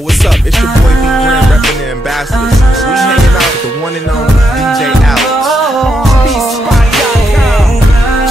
What's up? It's your boy B Grand repping the ambassadors. We hanging out with the one and only DJ Alex.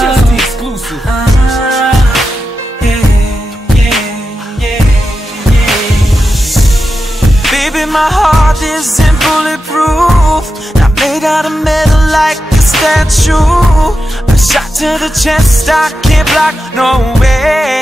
Just the exclusive. Baby, my heart isn't bulletproof. Not made out of metal like a statue. A shot to the chest, I can't block. No way,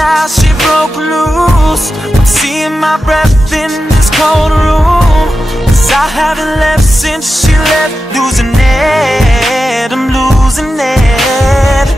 now she broke loose. Seeing my breath in this cold room. Cause I haven't left since she left. Losing it, I'm losing it.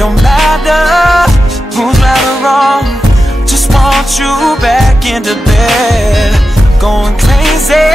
Don't matter who's right or wrong. Just want you back into bed. Going crazy,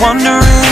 wondering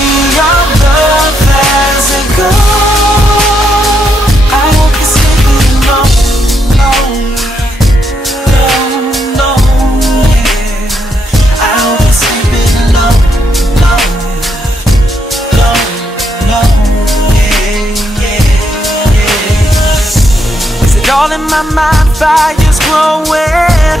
my? Fire's growing.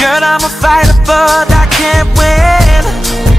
Girl, I'm a fighter, but I can't win.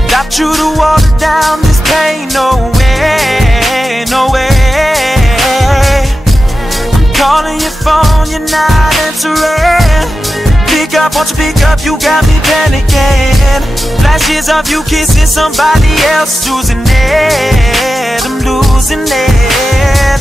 Without you to water down this pain, no way, no way. I'm calling your phone, you're not answering. Pick up, won't you pick up? You got me panicking. Flashes of you kissing somebody else, losing it. I'm losing it.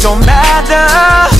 Don't matter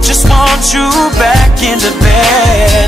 Just want you back in the bed.